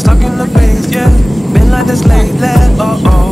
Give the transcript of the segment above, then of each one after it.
stuck in the maze, yeah. Been like this lately, oh oh.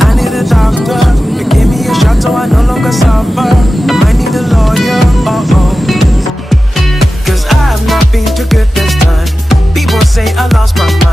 I need a doctor to give me a shot so I no longer suffer. I might need a lawyer, oh oh. Cause I've not been too good this time. People say I lost my mind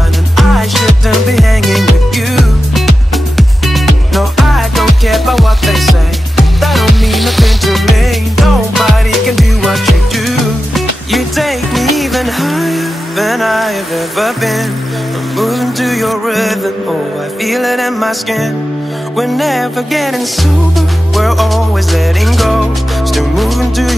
ever been. I'm moving to your rhythm. Oh, I feel it in my skin. We're never getting sober. We're always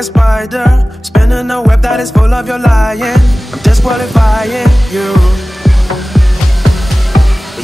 a spider, spinning a web that is full of your lying. I'm disqualifying you.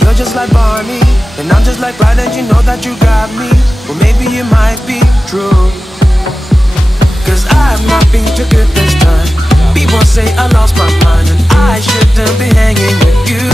You're just like Bonnie, and I'm just like Clyde, and you know that you got me. Well, maybe it might be true. Cause I've not been too good this time. People say I lost my mind, and I shouldn't be hanging with you.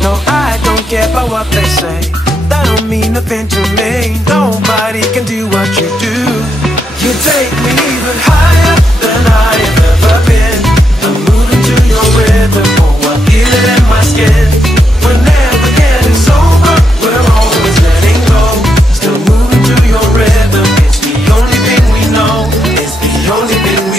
No, I don't care about what they say. That don't mean nothing to me. Nobody can do what you do. You take me even higher than I have ever been. Your in my skin.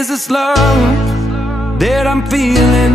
Is this love that I'm feeling?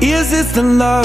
Is this the love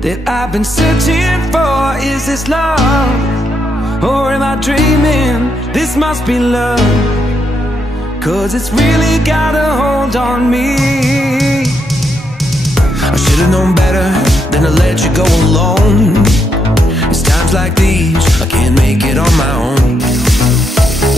that I've been searching for? Is this love? Or am I dreaming? This must be love. Cause it's really got a hold on me. I should've known better than to let you go alone. It's times like these, I can't make it on my own.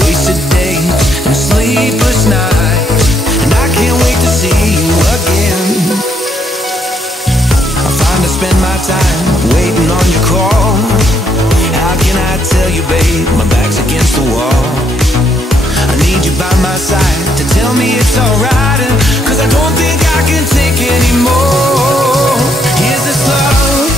Wasted days and sleepless nights see you again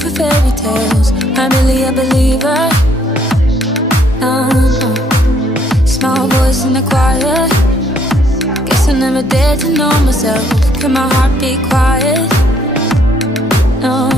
for fairy tales. I'm really a believer. Uh -huh. Small voice in the choir. Guess I never dared to know myself. Can my heart be quiet? No.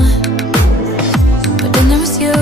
But then there was you.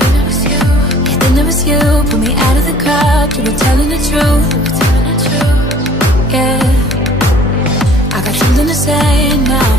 Then there was you. Yeah, then there was you. Pull me out of the crowd. You were telling the truth. Telling the truth. Yeah. I got something to say now.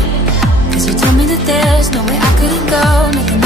Cause you told me that there's no way couldn't go,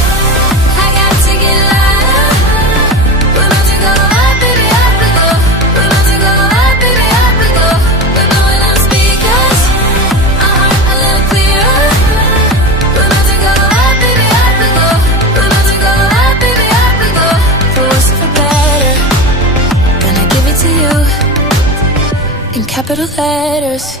capital letters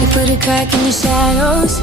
You put a crack in the shadows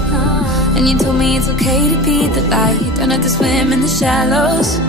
And you told me it's okay to be the light. Don't have to swim in the shallows.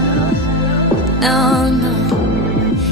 No, no.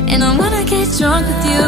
And I wanna get drunk with you.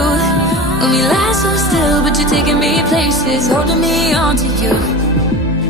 When we lie so still But you're taking me places Holding me onto you.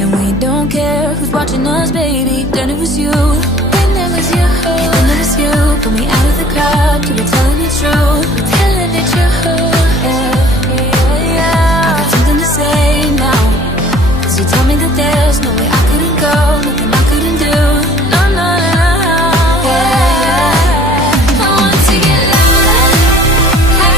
And we don't care who's watching us, baby Then it was you.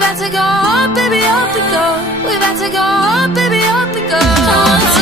about to go up, baby, off we go. We about to go up, baby, off we go.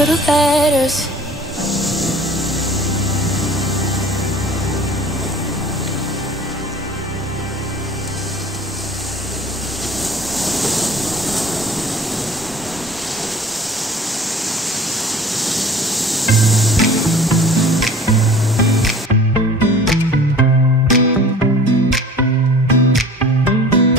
capital letters.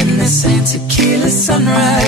in the sand, tequila sunrise.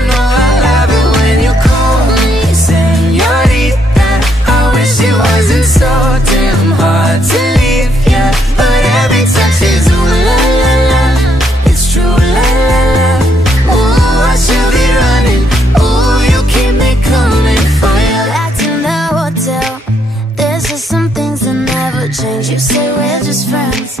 change. You say we're just friends.